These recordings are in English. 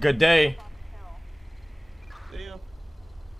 Good day.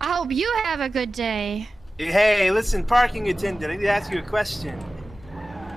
I hope you have a good day. Hey, listen, parking attendant, I need to ask you a question.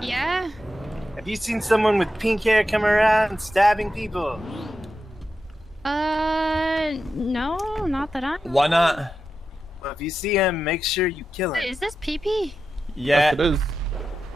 Yeah? Have you seen someone with pink hair come around stabbing people? Uh, no, not that I. Why not? Well, if you see him, make sure you kill him. Is this PP? Yeah. Yes, it is.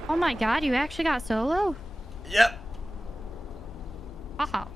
Oh my god, you actually got solo? Yep. Wow.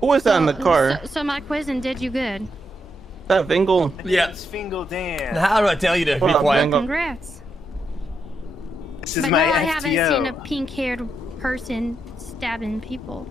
Who is that in the car? So, so my quizzing did you good. that Vingle. Yeah. It's Fingal Dan. How do I tell you to be quiet? Bingo? Congrats. This is but my no, I haven't seen a pink-haired person stabbing people.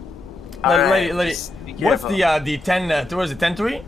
All Lady, right, lady, lady, what's the uh, the ten? Uh, what is it? Ten three?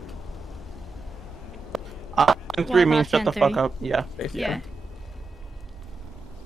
Uh, and three What means about shut the fuck up. Yeah, basically. Yeah.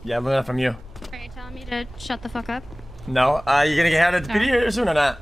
Yeah, I'm learning that from you. Are you telling me to shut the fuck up? No, uh, you gonna get out of the No. PD soon or not?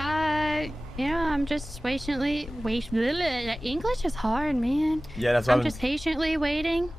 Uh, know, I'm just patiently wait. English is hard, man. Yeah, that's what I'm I'm. just patiently waiting.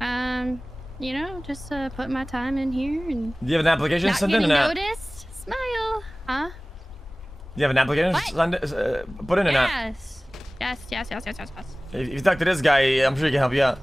Um, you know, just uh, put my time in here and Do you have an application not sent in or getting not? noticed. Smile, huh? Do you have an application What? uh, put in or not? Yes. Yes, yes, yes, yes, yes, yes. If if you talk to this guy, I'm sure he can help you out.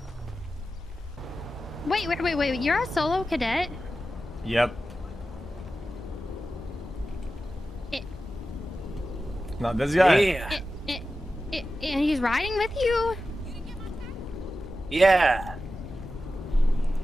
Wait, wait, wait, wait. You're a solo cadet? Yep. Not this guy. Yeah. It, it, it, and he's riding with you? Yeah.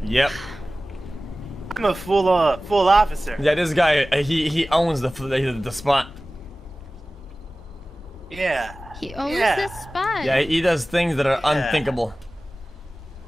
Yep. I'm a full uh, full officer. Yeah, this guy, uh, he he owns the the, the spot. Yeah. He owns Yeah. this spot. Yeah, he does things that are Yeah. unthinkable.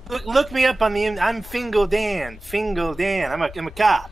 Look, look me up on the. I'm Fingal Dan. Fingal Dan. I'm a, I'm a cop.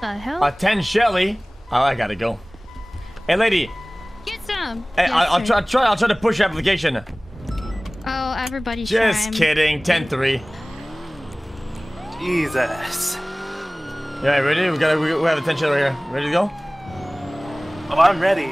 the hell? Uh, ten Shelly. Oh, I gotta go. Hey, lady. Get some. Hey, Yes, I'll, I'll try. I'll try. I'll try to push your application. Oh, everybody's Just trying. kidding. Ten three. Jesus. Yeah, ready? We got. We, we have a ten Shelly right here. Ready to go? Oh, I'm ready.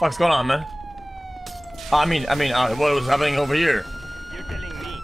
Fuck's going on, man? I mean, I mean, uh, what was happening over here? You're telling me.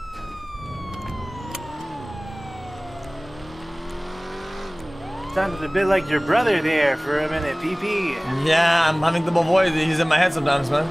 Sounded a bit like your brother there for a minute, PP. Yeah, I'm having double voice. He's in my head sometimes, man.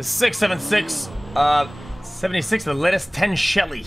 Six seven six, uh, seventy six. The latest ten Shelly.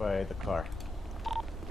By the car.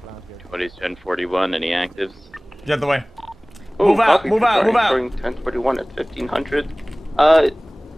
Blonde haired What is 1041? Any actives? Get out the way. Ooh, Move out, move out, move out. 1041 at 1500. Uh,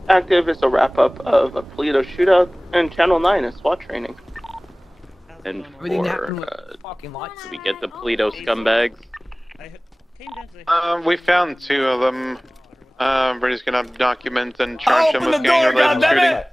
active is a wrap up of a Paleto shootout, and Channel 9 is SWAT training. And Everything for, uh, did we get the Paleto scumbags? Um, we found two of them. Um, we're just gonna document and charge them Open with the door, gang-related shooting. goddammit!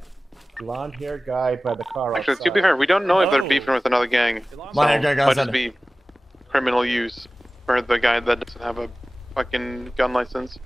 Blonde haired guy by the car Actually, outside. to be fair, we don't know if they're Oh. beefing with another gang. Blonde-haired guy might just be criminal use for the guy that doesn't have a fucking gun license.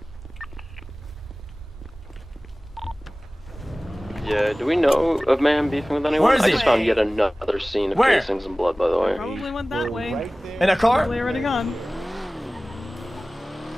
Yeah, do we know of man beefing with anyone? Where is I just found yet another scene of Where? casings and blood, by the way. Probably went We're that way. right. In a car? Probably already gone.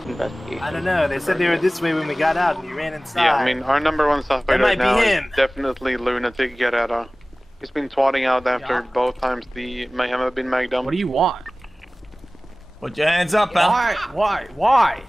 Investigation. I don't know. They said they were this way when we got out and you ran inside. Yeah, I mean, our number one suspect That right might be now him. is definitely Lunatic Guerrero. He's been twatting out after Yeah. both times the mayhem have been magged What do you want? Put your hands up, pal. Why? Why? Why?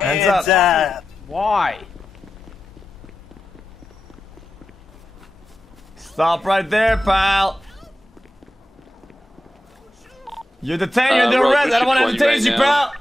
Hands Hands up. up. Why? Stop right there, pal. You're detained. You're Uh, under Rose, arrest. I don't want call to you tase right you, now. pal.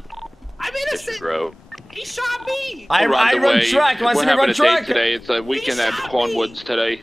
I'm innocent. Bro. He shot me. I, We're on I the run way. track. Want to We're see me having run a date track? today. It's a weekend at shot me. Cornwoods today.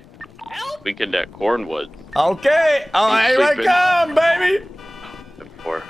Help! Weekend at Cornwoods. Okay. Oh, He's here I come, baby. Four.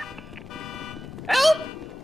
Help!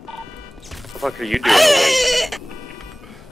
What the fuck are you doing?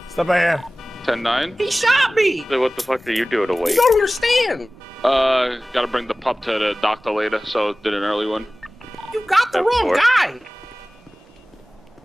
Stop right here. 10-9? He shot me. So what the fuck are you doing awake? You don't understand. Uh, gotta bring the pup to the doctor later, so did an early one. You got the wrong guy.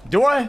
Do I?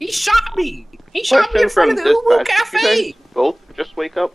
He shot me. He shot me in front from of the Uwu dispatch. Did Cafe. both just wake up?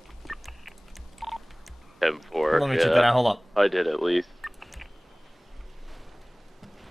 10 4. Let me check that out. Hold up. I did at least.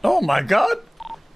Oh my god.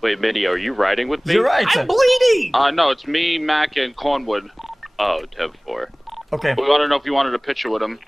Wait, Minnie, are you riding with me? You're right. I'm bleeding. Uh, no, it's me, Mac, and Cornwood. Oh, 10 4. Okay. We want to know if you wanted a picture with him.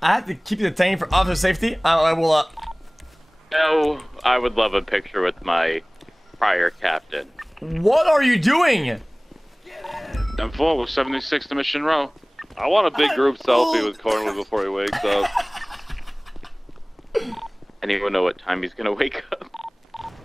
I have to keep the tank for officer safety. I, I will. Uh, No, I would love a picture with my prior captain. what are you doing? I'm full with 76 to Mission Row. I want a big uh, group selfie with Cornwood before he wakes up. Anyone know what time he's gonna wake up?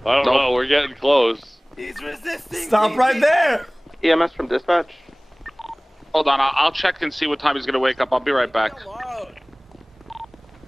I don't Nope. know. We're getting close. He's resisting. Stop right there. EMS from dispatch. Hold on, I'll, I'll check and see what time he's gonna wake up. I'll be right back.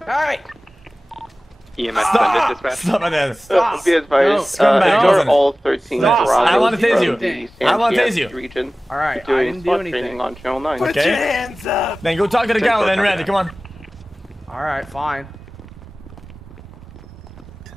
Hey, EMS Stop. Stop right there. Uh, be advised, No. uh, Scumbag, ignore listen. all 13 Stop. I wanna tase you. I wanna tase you. region All right, I doing didn't do anything. training on Channel 9. Put Okay. your hands up. Then go talk to the guy with Check Randy. Come on. All right, fine.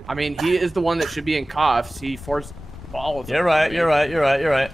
I mean, he is the one that should be in cuffs. He forced balls. You're right. You're right. You're right. You're right.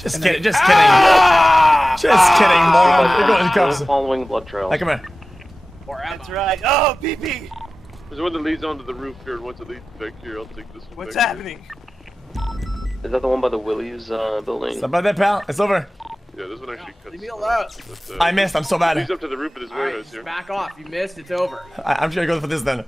Just kidding. Just kidding. Just kidding, moron. You're going to cuffs. following blood trail. Hey, come here. Or am That's right. Oh, BB. There's one that leads onto the roof here, and once it leads back here, I'll take this one. What's back happening? Is that the one by the Willie's uh, building? Stop right there, pal. It's over. Yeah, this one actually cuts. Leave me alone. But, uh, I missed. I'm so bad. He's up to the roof of this All right, warehouse here. back off. You missed. It's over. I, I'm just gonna go for this then.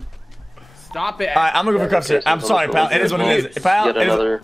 Stop it. All right, I'm gonna go for cuffs here. I'm sorry, pal. It is what it is. Pal, Yet it is. another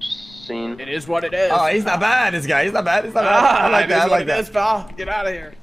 scene. It is what it is. Oh, he's not bad. This guy. He's not bad. He's not bad. Ah, I like it that. is I like it is, that. pal. Get out of here.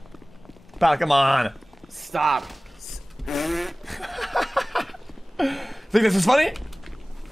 Pal, come on. Stop. Think this is funny?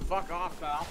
Fuck off, pal.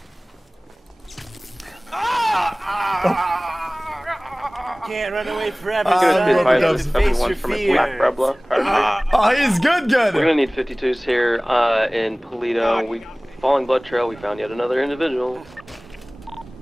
Can't run away forever. Uh, Gonna son. be Broken advised Doves. of Face everyone from fear. Mac Rebla. Pardon me. Oh, he's good. Good. We're gonna need 52s here uh, in Paleto. We following blood trail. We found yet another individual.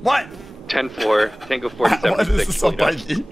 What? 10 4, Tango Why 47 is this so buggy?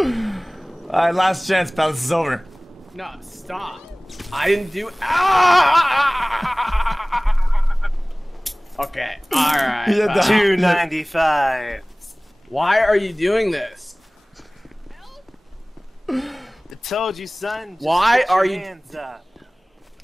Alright, last chance, pal. This is over. No, stop. I didn't do. Ah! Okay. All right. Yeah, pal. that- 295. Why are you doing this? I told you, son. Just Why put your are you- Hands up.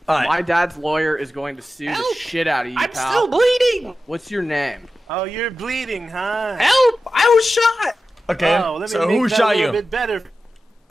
Alright. My dad's lawyer is going to sue the shit out of you, I'm pal. still bleeding. What's your name? Oh, you're bleeding, huh? Help! I was shot. Okay. Oh, let me so make who that shot a little you? bit better.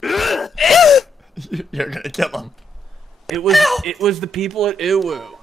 You're gonna kill him. It was it was the people at Uwu.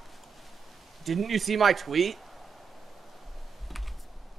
Didn't you see my tweet?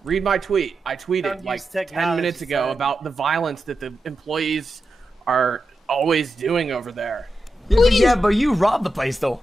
Read my tweet. I tweeted like 10 minutes ago son. about the violence that the employees are always doing over there. Yeah, but, yeah, but you robbed the place though.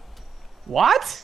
What?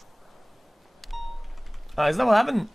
Uh, is that what happened?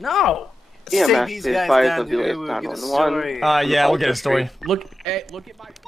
No. Yeah, Take Mac, these guys down to the Uwu, get a story. Uh, yeah, we'll get a story. Look hey, look at my tweet.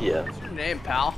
Yeah. What's your name, pal?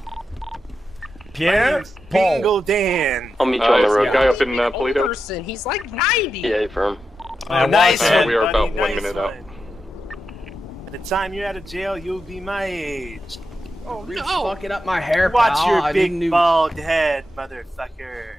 Pierre Paul. Bingo Dan. I'll meet you Uh, on the is the road. guy up in uh, Paleto? person. He's like 90. Yeah, firm. Uh, nice watch Uh, it. one, we are buddy, about one nice minute out. one. By the time you're out of jail, you'll be my age. Oh You're no. fucking up my hair, Watch pal. your I big didn't bald head, motherfucker.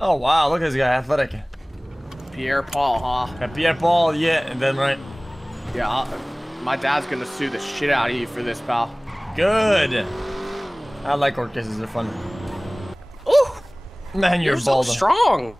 Oh wow, look at this guy, athletic. Pierre Paul, huh? Yeah, Pierre Paul, yeah, and then right. Yeah, I'll, my dad's gonna sue the shit out of you for this, pal. Good. I like court cases, they're fun. Ooh, Man, you're, you're so bald. strong.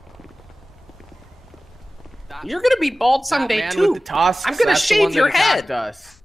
You're gonna be bald someday too. tusks, I'm gonna shave your head. Us.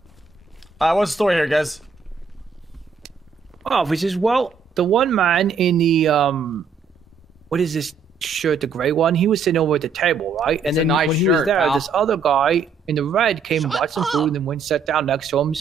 Uh, what's the story here, guys? Oh, which is well, the one man in the um, what is this shirt, the gray one? He was sitting over at the table, right? And a then nice when he was there, pal. this other guy in the red came and bought some food, and then went and sat down next to him.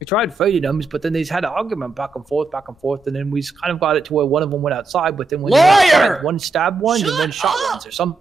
We tried feeding them, but then they just had an argument back and forth, back and forth, and then we just kind of got it to where one of them went outside, but then when they Lawyer! outside, one stabbed one and then shot ones or some.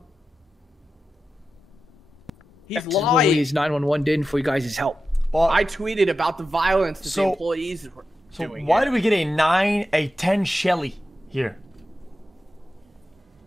He's This lying. He's nine one one did for you guys' help. Well, I tweeted about the violence that So- the employees were so doing. why here. do we get a nine, a ten Shelly here?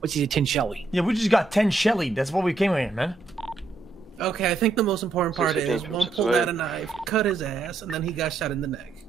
What's his tin Shelly? Yeah, we just got ten Shelly. That's what we came here, man. Okay, I think the most important part Six is fifteen, one six pulled out a knife, cut his ass, and then he got shot in the neck.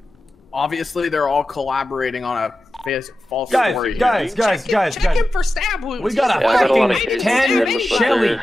Obviously, they're all collaborating on a false, false Guys, story. here. guys, guys, guys, Check guys. him for stab wounds. We got a Yeah, I got a fucking cases. ten It looks like Shelly.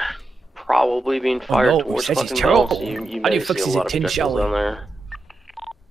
Probably being fired no, towards says he's fucking wells. terrible. You, you How do you may fix see his a lot of tin objectives Shelly? on there.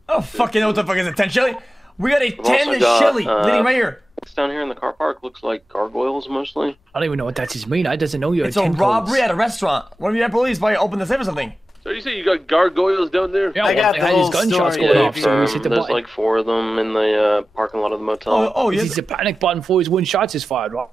Oh fucking know what the fuck is a ten Shelly? We got a We've ten Shelly uh, leading right here. What's down here in the car park looks like gargoyles mostly. I don't even know what that just mean. I doesn't know you're It's a robbery at a restaurant. One of your police probably opened the safe or something. So you say you got gargoyles down there? Yeah, I well, got they the had his whole gunshots story. going Yeah, off, so we um, hit the there's button. like four of them in the uh, parking lot of the motel. Oh, oh, This yes. is a panic button for his one shots is fired, right?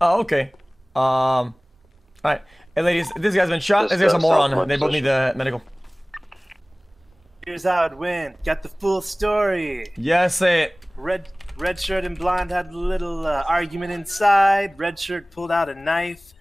Oh, okay. Um, all right. Hey, ladies, this guy's been shot. This This guy's a guy's moron. south They both need the medical. Here's how it went. Got the full story. Yes, say it. Red red shirt and blonde had a little uh, argument inside. Red shirt pulled out a knife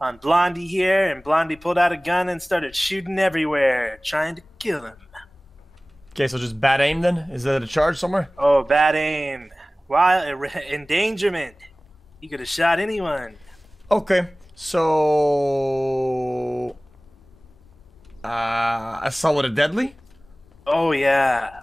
on Blondie here, and Blondie pulled out a gun and started shooting everywhere, trying to kill him. Okay, so just bad aim then? Is that a charge somewhere? Oh, bad aim. Wild endangerment. He could have shot anyone. Okay, so uh, assault with a deadly. Oh yeah.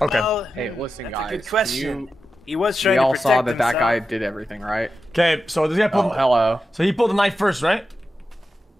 Okay. Well, Hey, hmm, listen, that's guys. a good question. You, he was we trying all to saw protect that that himself. guy did everything, right? Okay, so this guy pulled. Oh, hello. So he pulled the knife first, right?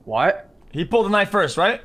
What? He pulled the knife first, right?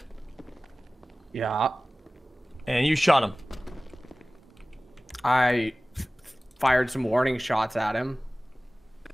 Yeah. And you shot him. I fired some warning shots at him.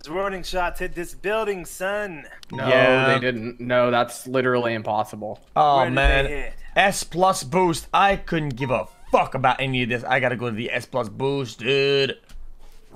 His warning shots hit this building, son. No, Yeah. they didn't. No, that's literally impossible. Oh Where man. S plus boost. I couldn't give a fuck about any of this. I gotta go to the S plus boost, dude.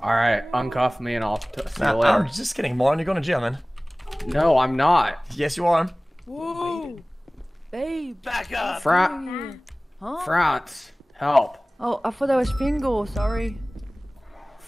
All right, uncuff me and I'll t- see you later. I'm just kidding, moron. You're going to jail, man. No, I'm not. Yes, you are. Whoa. Babe. Back up. Fra- Huh? France, help. Oh, I thought that was Fingal. Sorry.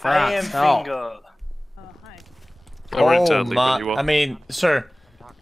I am France, help. Fingal. Oh, we're Oh Sadly, my! you. I mean, sir,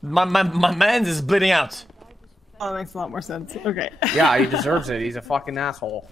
my my my man's is bleeding out. Oh, that makes a lot more sense. Okay. Yeah, he deserves it. He's a fucking asshole.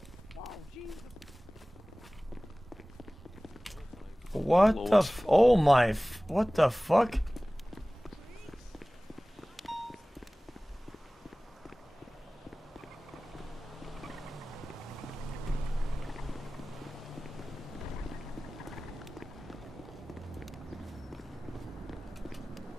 What the? F- oh my! F- what the fuck?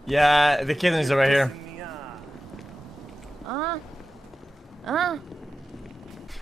Yeah, the kidneys are right here. Uh. Uh.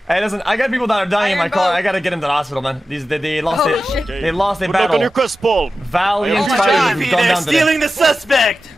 Hey, listen, I got people that are dying in my Iron car. I gotta get them to the hospital, man. These they, they lost Oh, it. shit. They lost their Good luck battle. on your quest, Paul. Valiant Oh fighters have gone they're down today. stealing the suspect!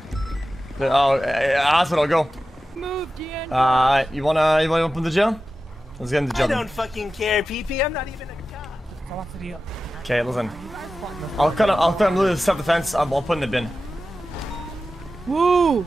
Oh, uh, hospital, go. Move, Deanne. Uh, you wanna you wanna open the jail? Let's get into I jail. don't fucking care, PP. I'm not even a cop. Okay, listen. I'll cut him. I'll cut him loose self-defense. I'll, I'll put in the bin. Woo.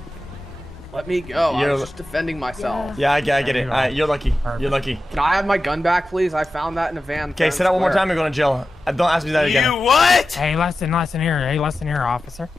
Let me go. I You're- was just defending myself. Yeah, I get, I get it. Alright, you're lucky. You're lucky. Can I have my gun back, please? I found that in a van. Okay, say that one more time. You're going to jail. Uh, don't ask me that again. You what? Hey, listen, listen here. Hey, listen here, officer.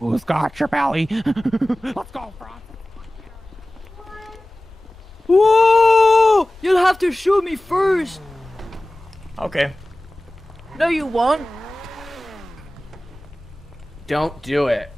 Who's got your belly? Let's go, Franz. Whoa! You'll have to shoot me first. Okay. No, you won't. Don't do it.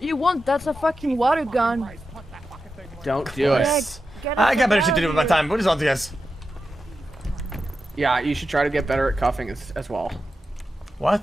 You won't. That's a fucking water gun. Don't do Yeah, it. I got better shit to do with my time. What is on to you guys? Yeah, you should try to get better at cuffing as, as well. What?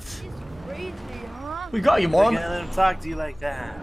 Crazy, huh? We got you, We're moron. gonna let him talk to you like that.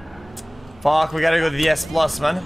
Fuck, we gotta go to the S plus, man.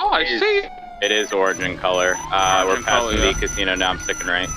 Oh, I see. It is origin color. Uh, we're Origin passing color, the yeah. casino now. I'm sticking right.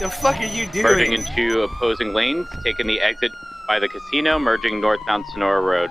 The fuck are you Merging doing? into opposing lanes, taking the exit by the casino, merging northbound Senora Road.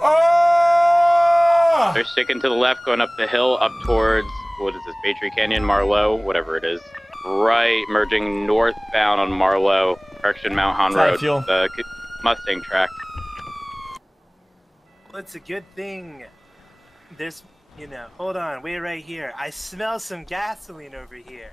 Oh! They're sticking to the left, going up the hill, up towards what is this, Baytree Canyon, Marlowe, whatever it is. Right, merging northbound on Marlowe, direction Mount Haan Road, fuel. the Mustang track. Well, it's a good thing. There's, you know, hold on, wait right here. I smell some gasoline over here.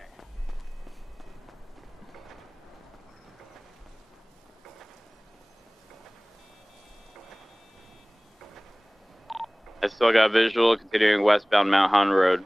I still got visual, continuing westbound Mount Haan Road.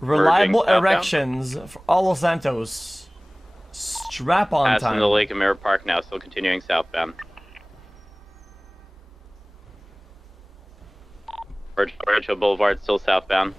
Reliable erections for all Los Santos. Strap on Passing time. the Lake of Mirror Park now, still continuing southbound. Rancho Boulevard, still southbound.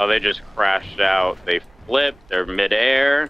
Oh, they just crashed out. They flipped. They're midair.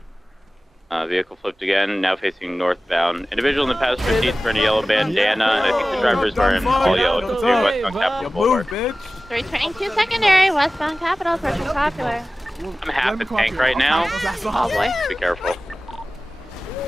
Uh, vehicle flipped again, now facing northbound. Individual in the passenger seats wearing a yellow bandana, and I think the drivers are in all yellow, continuing westbound Capitol Boulevard. 322 secondary, westbound Capitol, approaching Popular. I'm half a tank right now. Oh boy. Be careful.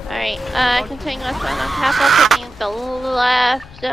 Alright, uh, continuing westbound on Capitol, taking the left.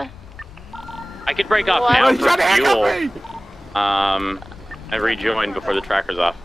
I could break off now you for fuel. Um, and rejoin before the tracker's off.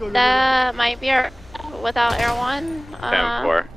That might be our, without Air 1. Ten Uh, four.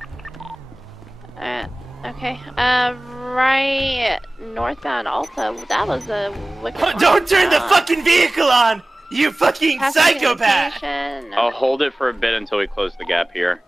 uh, okay, uh, right northbound Alta. That was a wicked one. Don't turn the Uh, fucking vehicle on! You fucking passing psychopath! indication. I'll hold it for a bit until we close the gap here.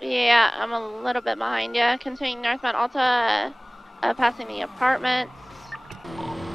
Yeah, I'm a little bit behind you. Continuing northbound Alta, uh, passing the apartments.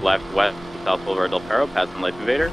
Left, west, South Boulevard Del Perro, passing Life Invader.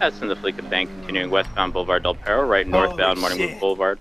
Passing the Fleet Bank, continuing westbound Boulevard Del Perro, right northbound Holy Morningwood shit. Boulevard.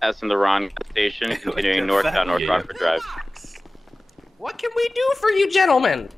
Passing the Ron Station, continuing northbound North Rockford Drive. What can we do for you, gentlemen?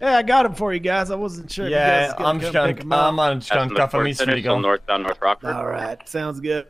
Hey, I got him for you guys. I wasn't sure. if you guys Yeah, I'm just gonna, pick him up. I'm on just gonna Passing the cuff him. He's Center, free to go. northbound North Rockford. All right, sounds good.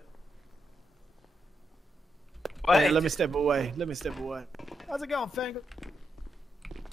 What? Hey, let me step away. Let me step away. How's it going, Fangle?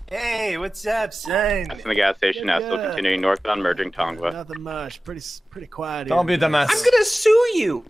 Hey, what's up, son? Passing the gas station now, still continuing northbound, merging Tongva. Nothing much. Pretty, pretty quiet. Don't here. be a dumbass. I'm gonna sue you.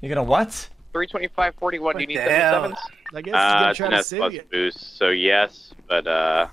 You gonna what? 32541, do you need 77s? I guess Uh, he's it's an gonna try to S sue plus you. boost, so yes, but uh.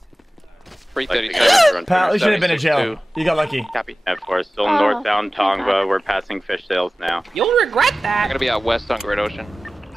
like the 337. guys run Pal, you should have been in 376 jail. You got lucky. Copy. Of course, still Oh, northbound. Tongva. We're passing fish sales now. You'll regret that. I'm that. gonna be out west on Great Ocean.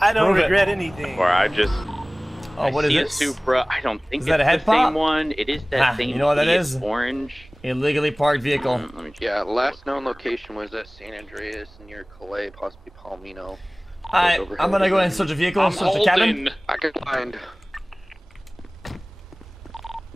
I don't Prove it. regret anything. Or I just. Oh, I what is see this? A Supra. I don't think Is it's that a head the same pop? one. It is that Ah, same. you know what that is? Orange. Illegally parked vehicle. Let me check. Yeah, last known location was at San Andreas near Calais, possibly Palomino. Alright, I'm gonna go and search a vehicle, I'm search the cabin. I can find.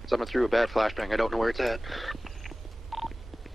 Someone threw a bad flashbang. I don't know where it's at.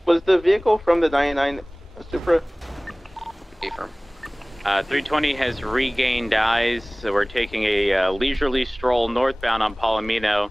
Was the vehicle from the 99 Supra? Affirm. Uh, 320 has regained eyes, so we're taking a uh, leisurely stroll northbound on Palomino.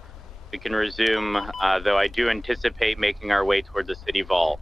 We can resume, uh, though I do anticipate making our way towards the city vault.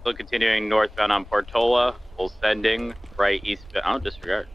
Still continuing northbound on Portola, full sending, right eastbound. Oh, disregard.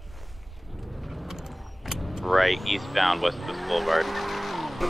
Right eastbound West Coast Boulevard.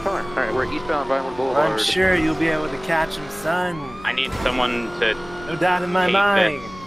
Fine. All right, we're eastbound Vinewood Boulevard. I'm sure you'll be able to catch him, son. I need someone to No doubt in my Hey, mind.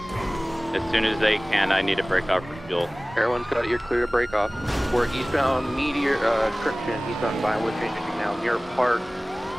As soon as they can. I need to break off for fuel. Everyone's got your clear to break off. We're eastbound Meteor, uh, Correction, eastbound Vinewood, transitioning now near Park,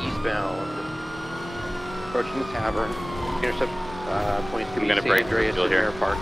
eastbound. Approaching the tavern. Intercept uh, points to I'm be gonna San break Andreas fuel here. Mirror Park.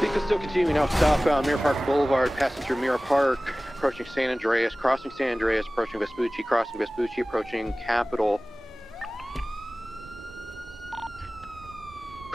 Vehicle still continuing now southbound Mirror Park Boulevard, passing through Mirror Park, approaching San Andreas, crossing San Andreas, approaching Vespucci, crossing Vespucci, approaching Capitol.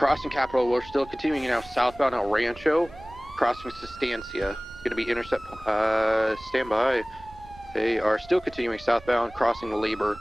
Crossing Capitol, we're still continuing now southbound El Rancho, crossing Sustancia. Gonna be intercept, uh, stand by. They are still continuing southbound, crossing the Labor.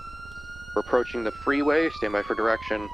We're approaching the freeway, stand by for direction.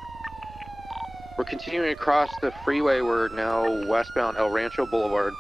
We're continuing across the freeway, we're now westbound El Rancho Boulevard.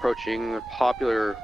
Approaching Popular,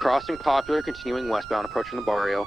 crossing Popular, continuing westbound, approaching the Barrio.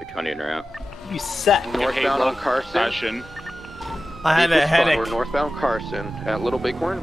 320 en route. You suck. Northbound on Carson. Session. I had a Vehicle headache. We're northbound Carson at Little Bighorn.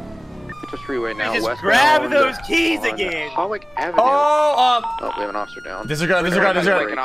Just freeway now. Just westbound grab those keys again. Hollick Avenue. Oh, Oh, we have an officer down. disregard, disregard, disregard. breaking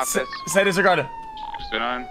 Say, disregard. Sit on.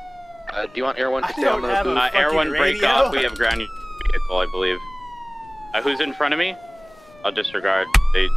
Uh, do you want Air One to I stay on the booth? Uh, Air one break radio. off. We have ground vehicle, I believe. Uh, who's in front of me? I'll disregard. They.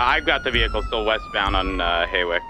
I've got the vehicle still westbound on uh, Haywick.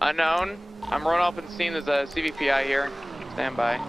Unknown. I'm rolling up and seeing there's a CVPI here. Stand by.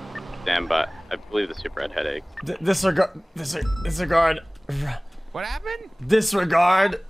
Damn, but I believe the Supra had headache. D- disregard, disre- disregard, What happened? disregard.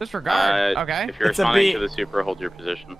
Disregard. Uh, okay. If you're It's responding beat. to the Supra, hold your position.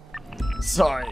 Sorry.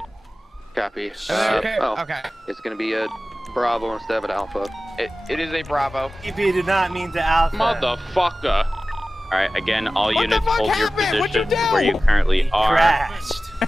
Copy. Uh, okay? oh, Okay. it's gonna be a Bravo instead of an Alpha. It, it is a Bravo. EP did not mean to alpha. Motherfucker. All right, again, all What units hold your happened? What'd you position where you currently are. Crashed. Uh,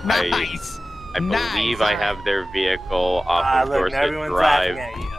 I, Nice. I believe Nice, I have their vehicle off Ah, of look, Dorset everyone's Drive. laughing at you.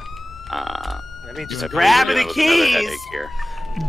Uh, I mean, just grab the deal with keys.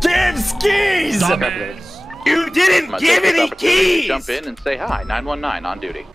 Give skis! You didn't give any keys. Jump in and say hi. 919 on duty.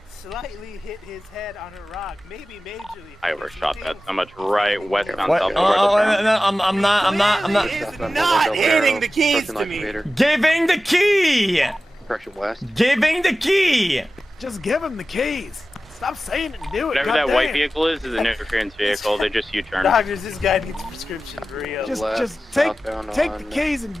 Slightly hit his head on a rock, maybe majorly. I overshot that so much. Right westbound, What? southbound. Oh, oh, westbound. no, no, I'm, I'm not, I'm not, I'm not. Is not hitting the keys to me. Giving the key! Correction west. Giving the key! Just give him the keys. Stop saying it and do it. Whatever that white vehicle is, is an interference vehicle. They just U-turn. Doctors, this guy needs a prescription for real. Just, Left, just take, take the keys and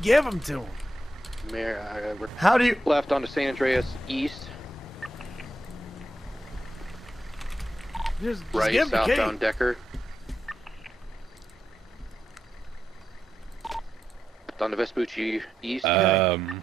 give them to him. Mayor, uh, How do you left onto San Andreas East, Just, just right give him the southbound. Decker. Left onto Vespucci East. Um.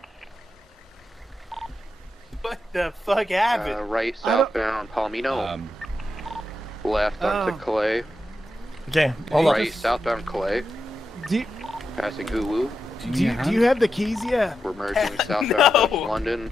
What the fuck happened? Uh, right I don't- southbound Palomino. Um. Left onto Oh. Clay. Okay, hold on. right southbound Clay. Do you, Passing Uwu. do you, do you have the keys yet? We're merging southbound No. West London.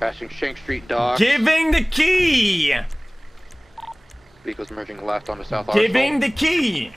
Passing Shank Street Dock. Giving the key! Vehicles merging left onto South Giving the key!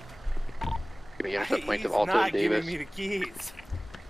Give me intercept point of He's not Davis. giving me the keys.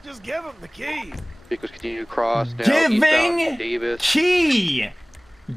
Just give him the keys. Vehicles continue to cross now. Giving eastbound Davis. key!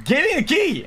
Giving the key!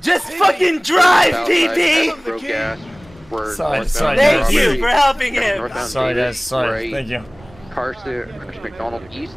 Just fucking drive, Southside PP! Pass gas. We're Sorry, sorry, Thank guys. you for helping him. Northbound Sorry, Davis, guys, sorry. right. Thank you. Carson, Chris McDonald East.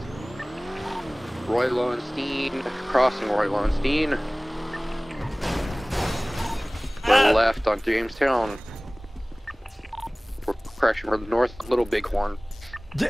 Roy Lowenstein, crossing Roy Lowenstein. We're left on Jamestown. We're crashing we're north Little Bighorn. Gi-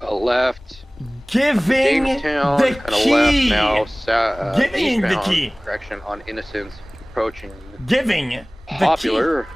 A left, Giving Jamestown, the and a left key! now. Sa- uh, Giving the key. Correction on Innocence, approaching Giving the Popular.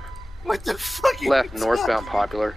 What the fuck? are Left you northbound Popular.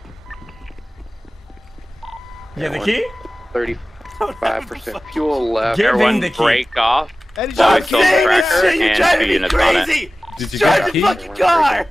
key. Yeah, the key? Thirty-five percent fuel left. Giving Everyone the key. break off. Eddie, Fully Stop sold saying this shit, you're and driving me units on it. crazy! Did you Drive get the the key? fucking car!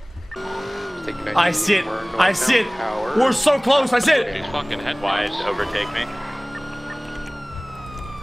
I see it. I see it. We're so close. I see it. These fucking head Wide, overtake me.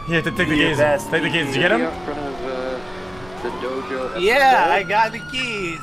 Here, t- take the keys. Take the keys. Did you get In them? front of uh, the dojo. Yeah, I got the keys.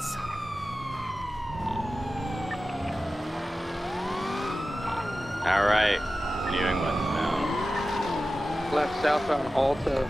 All right, continuing westbound. Left southbound Alta.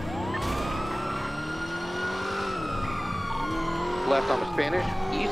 Left on the Spanish. East.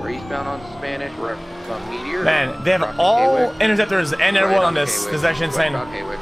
We're eastbound on Spanish. We're on Meteor. Man, they have Crossing all Haywick. interceptors and Right everyone on this. Haywick. This is actually insane. Westbound Haywick.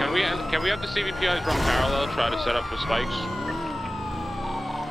Can we can we have the CVPIs run parallel? Try to set up for spikes.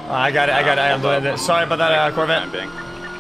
I got it. I got it. I'm doing it. Sorry about that, uh, Corvette.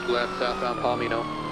Left southbound Palomino.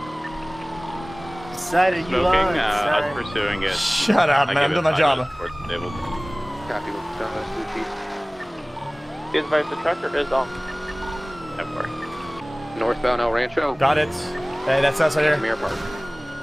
Side of you Smoking, on, uh, son. us pursuing it. Shut up, I man. I'm doing my job. minutes before. Copy with John Be advised the tracker is off. Northbound El Rancho. Got it. Hey, that's us right here. Mirror Park.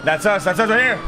That's us. That's us right here.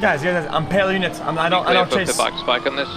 Guys, guys, I'm pale units. I'm, I don't. I don't chase. box spike on this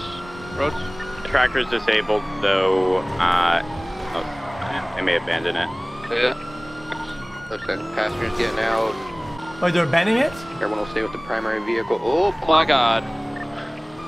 road. The tractor's disabled, though. Uh, oh, they may abandon it. Yeah. Looks like passengers getting out. Wait, they're banning it? Everyone will stay with the primary vehicle. Oh my god.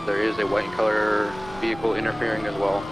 There is a white color vehicle interfering as well.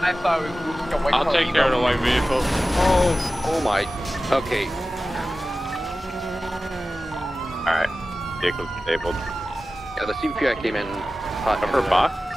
I thought we were going I'll take care of the white vehicle. Oh, oh my. Okay. Alright, vehicle's disabled. Yeah, the CPI came in hot. Upper box?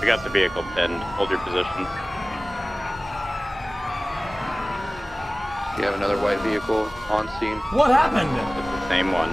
We got the vehicle pinned. Hold your positions. You have another white vehicle on scene. What happened? It's the same one.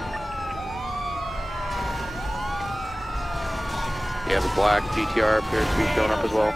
You have a black GTR appears to be showing up as well.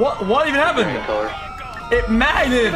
What? What even happened? Green color. It magneted.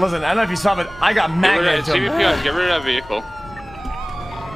Listen, I don't know if you saw, but I got Get magneted of, to him. CVPIs, get rid of that vehicle.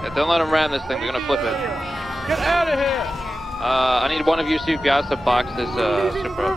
Yeah, don't let them ram this thing. They're gonna flip it. Get out of here! Uh, I need one of you CPIs to box this uh, Supra.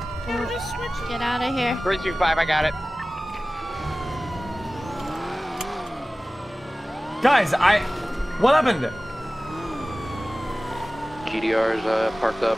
Get out of here. 325, I got it. Guys, I. What happened? GTR is uh, parked up.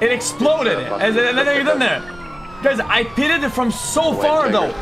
It exploded, and then and then you're done there. Guys, I pitted it from so far though.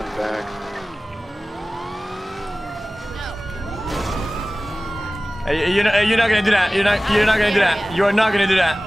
You're not, you're not gonna do that. You're not. You're not gonna do that. You are not gonna do that.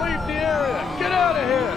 Leave the area. Get out of here.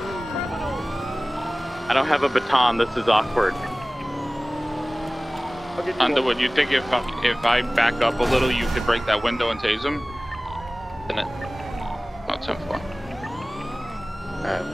I don't have a baton. This is awkward. Underwood, you think if if I back up a little, you could break that window and tase him? Then it. Oh, 10 4. Alright.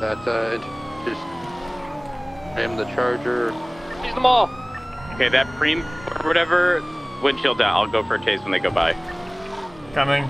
That, uh, just. I am the charger. He's them all. Okay, that preem or whatever, windshield down. I'll go for a chase when they go by. Coming.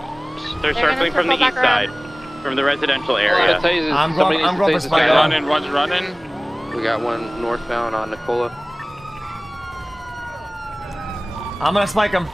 They're They're circling from the east back side, from the residential area. I'm going. I'm going for spike. One's on. running, one's running. We got one northbound on Nikola. I'm gonna spike him.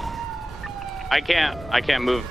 I can't. I can't move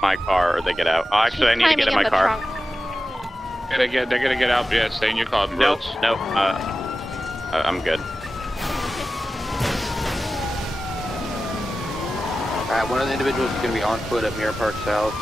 my car or they get out. Oh, actually, I need to get in my car. Gotta get, they're gonna get out. Yeah, stay in your car. Nope. Nope. Uh, I'm good. Alright, one of the individuals is going to be on foot at Mirror Park South.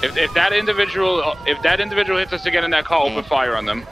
If, if that individual, if that individual hits us again in that car, open mm. fire on them.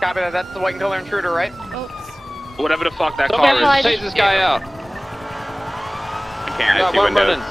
Copy that. That's the white and color intruder, right? Oops. Whatever the fuck that Somebody car is. tase this guy out. I can't. I see one windows. running.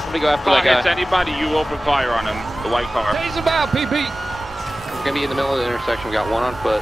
Let me go after Car that hits guy. anybody, you open fire on him. The white car. Tase him out, PP. We're going to be in the middle of the intersection. We got one on foot.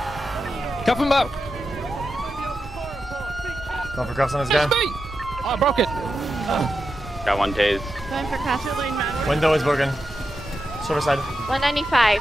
Cuff him up. Going for cuffs on this guy. Oh, I broke it. Got one tase. Going for Castle Lane Manor. Window is broken. Silver side. 195.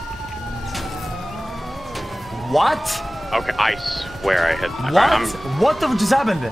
What? Okay, I swear I hit. What? I'm What the just happened?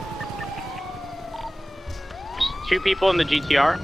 two people in the GTR.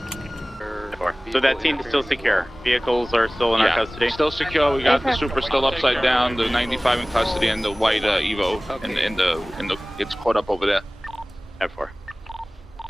So that team is still secure. Vehicles are still in Yeah, our custody. Still secure. We got the Supra still upside down. The 95 in custody and the white uh, Evo in, in the in the it's caught up over there. F4.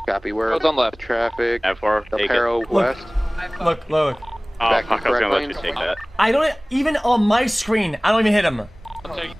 Copy. We're Roads on left. traffic. F4. Del take it. West. Look, look. Oh fuck! I was gonna let you take that. I don't even on my screen. I don't even hit him.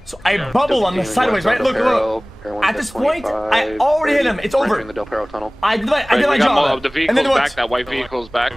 So I bubble on the sideways, right? Look, look. At this point, I already hit him. It's over In the Del Perro tunnel. I did my, I did Right, my we job. of the And vehicles then what? back. That white vehicle's back.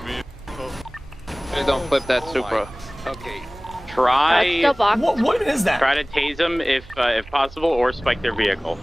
Please don't flip that Supra. Okay. Try. Still blocked. What, what even is that? Try to tase them if uh, if possible, or spike their vehicle.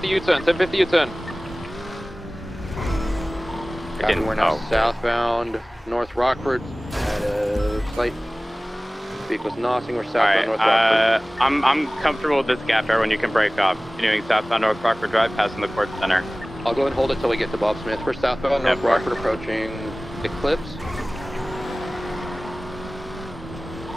The U-turn. 1050 U-turn. Copy. didn't- We're now oh. southbound North Rockford at a slight vehicles nossing. We're southbound right. North Uh, I'm I'm comfortable with this gap there when you can break off. Continuing southbound North Rockford Drive, passing the court center. I'll go and hold it till we get to Bob Smith. We're southbound North F4. Rockford approaching Eclipse.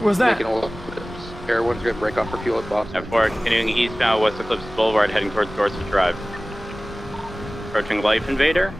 What's that? Taking all Eclipse. Everyone's going to break off for fuel at Bob Smith. F4, continuing eastbound West Eclipse Boulevard, heading towards Dorset Drive. Approaching Life Invader.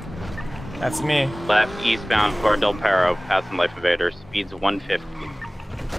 That's me. Left eastbound for Del Perro, passing Life Invader. Speeds 150.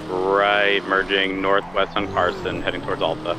Right, merging northwest on Carson, heading towards Alta.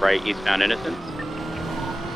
Right, eastbound Innocence.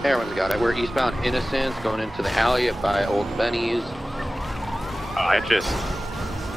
Everyone's got it. We're eastbound Innocence, going into the alley by Old Benny's. Oh, I just.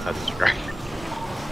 That's great.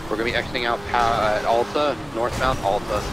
We're going to be exiting out at Alta, northbound Alta.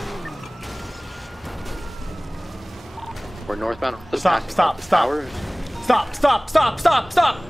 We're northbound. Stop, stop, stop. Stop, stop, stop, stop, stop.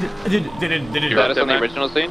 Did, did, did, did, did, Status on the original scene?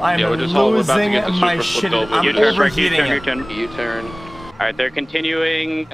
I'm Yeah, we're just all- about to losing get the my shit. I'm U-turn, right, overheating U-turn, it. U-turn. U-turn. Alright, they're continuing.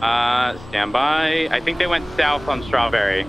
Uh, stand by. I think they went south on Strawberry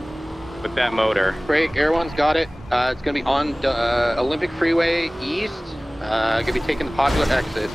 with that motor. Break. Everyone's got it. Uh, it's going to be on uh, Olympic Freeway East. Uh, going to be taking the popular exit.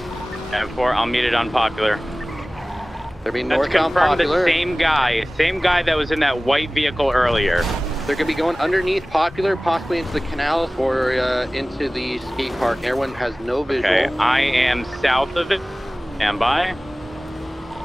And four, I'll meet it on Popular. They're being northbound popular. the same guy, same guy that was in that white vehicle earlier. They're going to be going underneath popular, possibly into the canals or uh, into the skate park. Everyone has no visual. Okay, I am south of it. Stand by. Uh,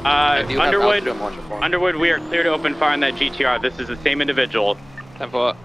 I do have Underwood, altitude I'm watching for. Underwood, we are clear to open fire on that GTR. This is the same individual. Time for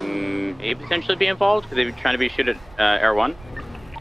Mm, may potentially be involved because they're trying to be shoot at uh, Air One.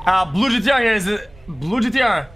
Uh, blue GTR here is it? Blue GTR. Uh,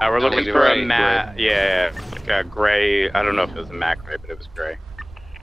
we're looking Gray, for a gray. matte, yeah, yeah, like a gray. I don't know if it was a matte gray, but it was gray.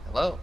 Hello.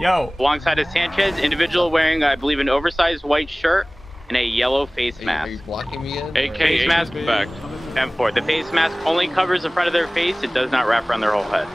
Yo. Alongside of Sanchez, individual wearing, I believe, an oversized white shirt and a yellow face mask. Are you blocking me in? AK Face mask back. M4. The face mask only covers the front of their face. It does not wrap around their whole head.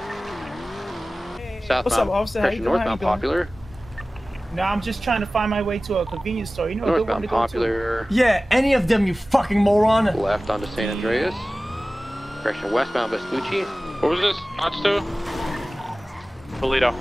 Southbound. What's up, officer? How you Correction, doing? How you northbound doing? popular. No, I'm just trying to find my way to a convenience store. You know, a good one Northbound to go to. popular. Yeah, any of them, you fucking moron. Left onto San Andreas. Correction, westbound Vespucci. What was this? Notch two? Toledo.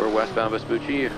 We're westbound Vespucci.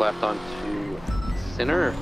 Left onto Sinner.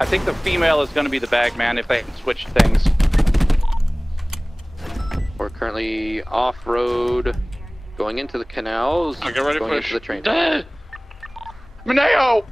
I think the female is going to be the bag man if they can switch things. We're currently off-road, going into the canals, I'll get ready going for into the train. Mineo!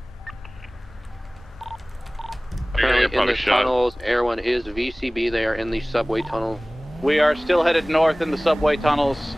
Currently in the shot. tunnels, Air One is VCB. They are in the subway tunnel. We are still headed north in the subway tunnels.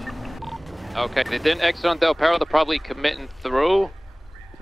Okay, they didn't exit on Del Perro. They're probably committing through.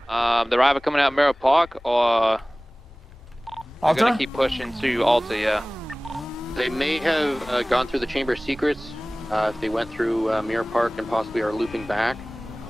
Um, they're either coming out Mirror Park or they're Alta? gonna keep pushing to Alta. Yeah. They may have uh, gone through the Chamber of Secrets uh, if they went through uh, Mirror Park and possibly are looping back.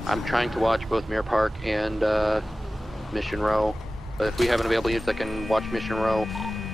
I'm trying to watch both Mirror Park and uh, Mission Row. But if we have an available unit that can watch Mission Row,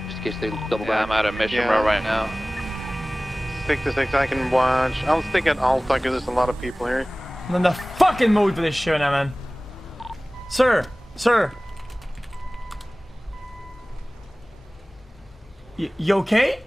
just in case they double Yeah, back. I'm out of Mission Yeah. Row right now. Six to six, I can watch. I'll stick at Alta because there's a lot of people here. I'm in the fucking mood for this shit now, man. Sir, sir. Y you okay?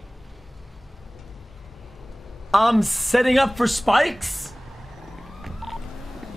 I'm setting up for spikes.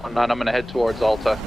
I'm not. I'm going to head towards Alta.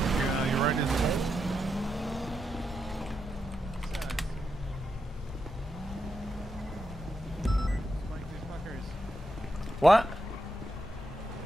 What?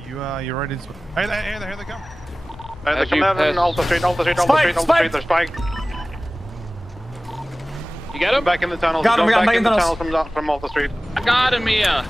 You, uh, you're right in. Hey, there, here, there, here they come. They're As coming out on pass- Alta Street, Alta Street, Alta Spike, Street, Alta spike! Street. They're spiked. You got him? Back in the tunnels. Got him, Go got him, back back in in the tunnels. tunnels from, from Alta Street. I got him here.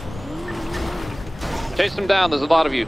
Chase them down. There's a lot of you.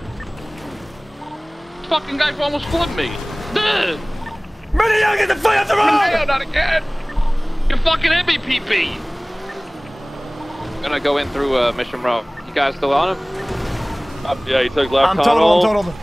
Fucking guy almost flipped me. Duh! Mineo, get the fuck out the Mineo, road! not again! You fucking hit me, PP! I'm gonna go in through uh, Mission Row. You guys still on him? Um, yeah, he took left I'm total, I'm total.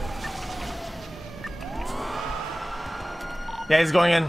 Yeah, he's going in.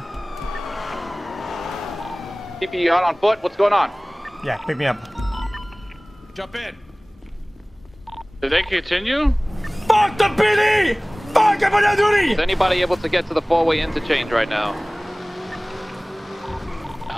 PP, you out on foot? What's going on? Yeah, pick me up. Jump in. Did they continue? Fuck the PD! Fuck, I'm on duty! Is anybody able to get to the four-way interchange right now?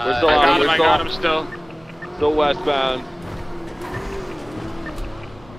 We're still I on. got him, We're I still, got him still. still westbound.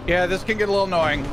Yeah, this can get a little annoying.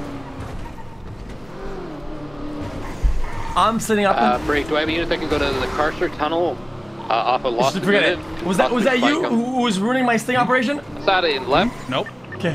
I'm sitting up. Uh, break. Do I have a unit that can go to the Carcer Tunnel uh, off of in, Lost just forget it. Was that was that you spike 'em. who was ruining my sting operation? Side in left. Nope. Okay.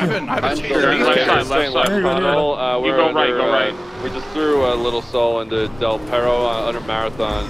I've been, I've been I'm chasing sure these left guys. side, left Staying side. Here go, here tunnel. Uh, we're go right, under, go uh, right. we just threw a little soul into Del Perro uh, under Marathon.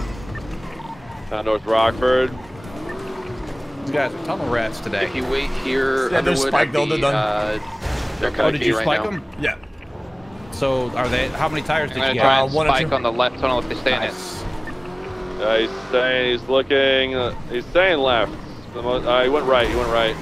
Uh, North Rockford. These guys are tunnel rats today. If you wait here, Yeah, they're Underwood, spiked, I'd though, they're done. Uh, they're Oh, did you right spike now. them? Yeah. So are they? How many tires I'm did gonna you try get? Uh, one spike on the left tunnel if they stay in it. Uh, he's staying. He's looking. Uh, he's staying left. The mo- uh, he went right. He went right.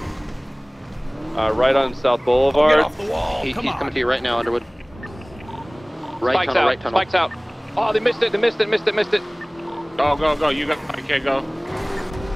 Uh, right on South Get Boulevard. off the wall. He, Come he's on. coming to you right now, Underwood. Right Spikes tunnel, out. right tunnel. Spikes out. Oh, they missed it. They missed it. Missed it. Missed it. Go, go, go. You got. I can't go.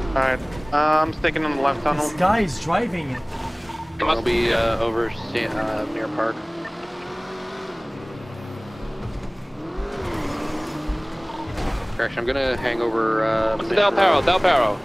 Alright. Uh, I'm sticking in the left tunnel. This guy is driving. It'll be uh, over San, uh, Mirror Park. Correction, I'm gonna hang over. Uh, What's the Del Perro? Del Perro.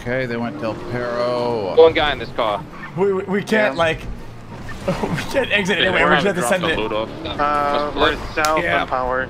Okay, they went Del Perro. One guy in this car. We, we, we can't like. we can't exit it anyway. We just have to send it. Uh, we're south Yeah. on power.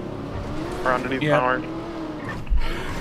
We're underneath Yeah. power.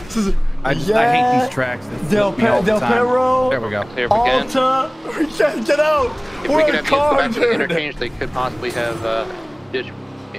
This is- I just I hate these tracks. They Del, flip me all Pe- the Del time. Perro, There we go. Here we go. Alta. We can't get out. If We're we in could a have you go car, back to the interchange, they could possibly have uh, ditch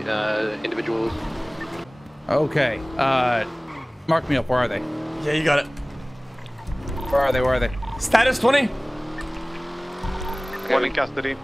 uh, individuals. Okay. Uh, mark me up. Where are they? Yeah, you got it. Where are they? Where are they? Status 20. One in custody.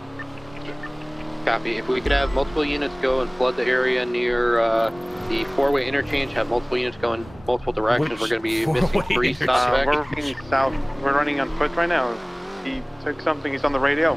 Copy. If we could have multiple units go and flood the area near uh, the four-way interchange, have multiple units going multiple directions. Which we're going to be missing three uh, stops. we're running south. We're running on foot right now. He took something. He's on the radio.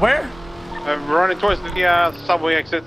Where? Uh, we're running towards the uh, subway exit.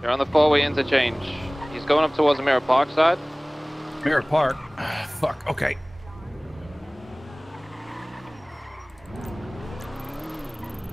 They're on the four-way interchange. He's going up towards the Mirror Park side. Mirror Park? Ah, fuck, okay.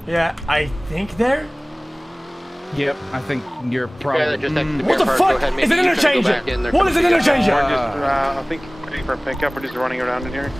Yeah, I think they're Yep, I think you're probably. Yeah, just exit What the mirror fuck? ahead, Is maybe it you try to go interchange? in. They're What is an it to you. interchange? Uh, I think waiting for a pickup. We're just running around in here.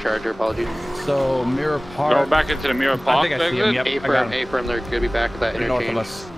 Charger, apologies. So mirror park. Go back into the mirror park. I think I see him. Yep, I got Apron, him. apron, they're gonna be back at that North of interchange. us.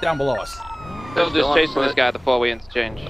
Down below us. Still still just on chasing this guy at the four-way interchange.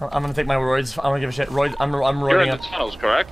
I'm gonna take my roids. I don't give a shit. Roids. I'm I'm You're in roiding the up. tunnels, correct?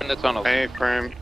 In the tunnels. A-frame.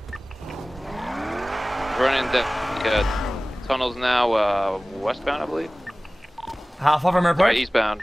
Running the uh, tunnels now, uh, westbound, I believe. How far from Sorry, airport? eastbound.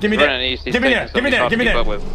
Give me He's that. running east, Give me taking that. Give me something that. Give me tough that. to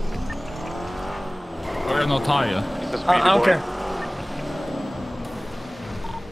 keep. We're no tire. I, I don't care.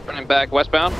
Running back westbound.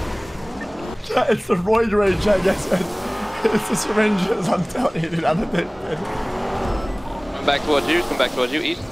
It's the roid rage, I guess. It's the syringes. I'm telling you, dude. I'm addicted. Coming back towards you. Come back towards you. East.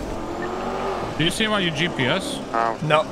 Do you see him on your GPS? No.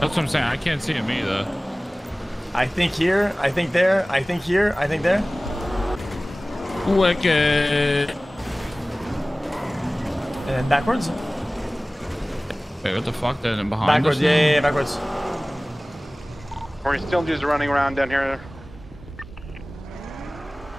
That's what I'm saying. I can't see him either. I think here. I think there. I think here. I think there. Wicked. And then backwards. Wait, what the fuck? They're behind Backwards. us Yeah, yeah, yeah, backwards. We're still just running around down here.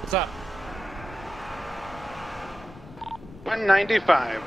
What's up? 195.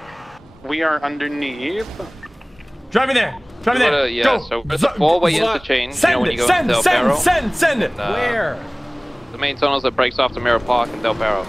We are underneath. Drive me there. Drive me You there. wanna- yeah, Go. so we're at Z- the four-way z- interchange, you Send know, when it. you go send, into Del send, Perro. send, send it. Uh, Where? The main tunnels that breaks off to Mirror Park and Del Perro.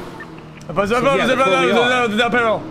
Del Perro.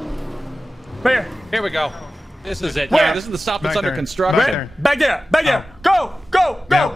Right here. Here we go. This is it. Where? Yeah, this is the stop that's Back under there. construction. Back there. Back there. Go. Go. Go.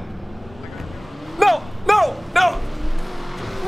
No. No. No.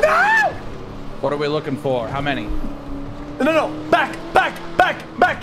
No. What are we looking for? How many? No. No. No. Back. Back. Back. Back.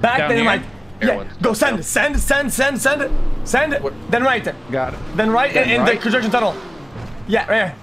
Back Down then here? right. Yeah. Everyone's Go send. Send. Send. Send. Send it. Send it. Then right. Got it. Then right Then in, in right? the construction tunnel. Yeah. Right here.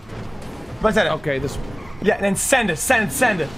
Right side. Okay, this. Yeah. And then send it. Send. Send it.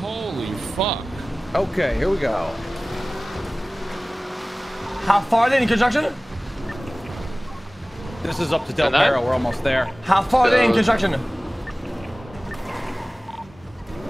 Holy fuck. Okay, here we go. How far then in construction? This is up to Del And? Perro. We're almost there. How far then in construction?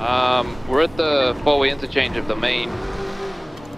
Um, we're at the four-way interchange of the main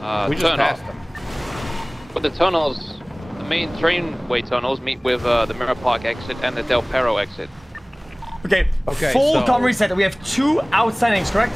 uh, we just tunnel. passed them. But the tunnels, the main trainway tunnels meet with uh, the Mirror Park exit and the Del Perro exit. Okay. Okay, Full so- com reset. We have two outstandings, correct?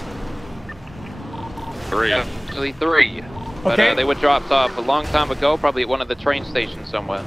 Three. Actually, three. But Okay. uh, they were dropped off a long time ago, probably at one of the train stations somewhere.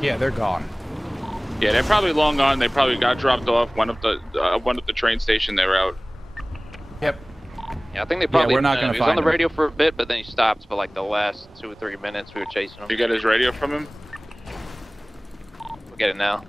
Yeah, they're gone. Yeah, they're probably long gone. They probably got dropped off. One of the uh, one of the train station. They were out. Yep. Yeah, I think they probably. Yeah, we're not uh, gonna He was on find the him. radio for a bit, but then he stopped for like the last two or three minutes. We were chasing him. You got his radio from him? We'll get it now.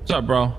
What's up, bro?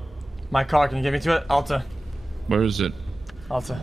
My car, can you get me to it? Alta. Where is it? Alta.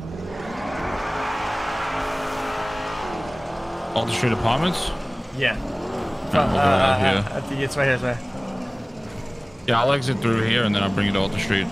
Alta Street Apartments? Yeah. Uh, Uh, uh, uh, here. I think it's right here, it's right here. Yeah, I'll exit through here and then I'll bring you to Alta Street.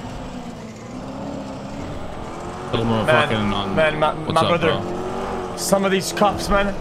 Little more Man, fucking on. man, my, my up, brother. bro? Some of these cops, man.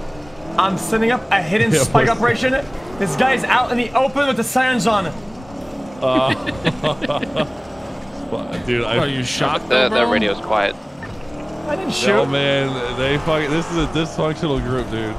I'm setting up a hidden Yeah, spike what's- operation. This guy's out in the open with the sirens on. Uh, dude, I, Are you shocked, That, though, that bro? radio's quiet. I didn't shoot. Oh man, they fucking. This is a dysfunctional group, dude.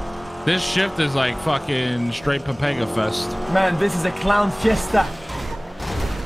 This shift is like fucking straight Pepega Fest. Man, this is a clown fiesta.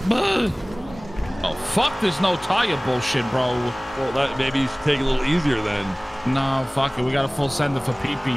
Oh, fuck this no tire bullshit, bro. Well, that maybe you should take it a little easier then. No, fuck it. We got a full sender for PP.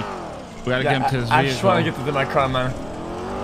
We gotta get him to his I, I just want to get to my car, man.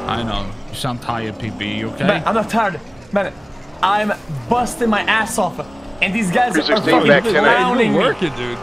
I know. You sound tired, PP. You okay? Man, I'm not tired. Man, I'm busting my ass off. And these guys are fucking back tonight. clowning me. working, dude.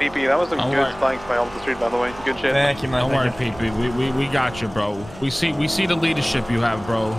BP, that was some All good right. flanks by Alta Street, by the way. Good shit. Thank you, man. Don't worry, PP. We, we we got you, bro. We see we see the leadership you have, bro.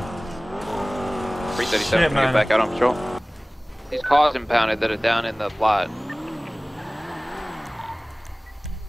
337 Shit, to man. get back out on patrol. These cars impounded that are down in the lot.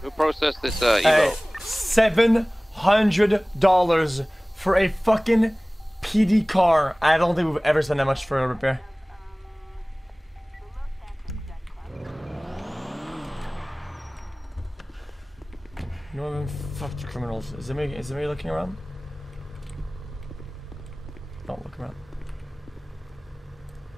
Who processed this uh, you. Hey, Evo? seven hundred dollars for a fucking PD car. I don't think we've ever spent that much for a repair. What? Fucked criminals. Is anybody, is anybody looking around? Don't look around.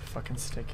Fucking stick.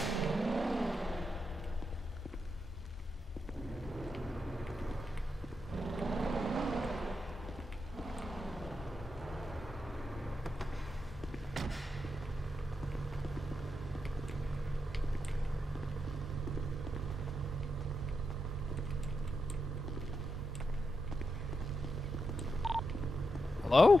Hello?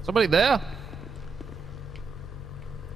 Somebody there?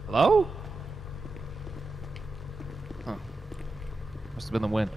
Hello? Huh. Must have been the wind.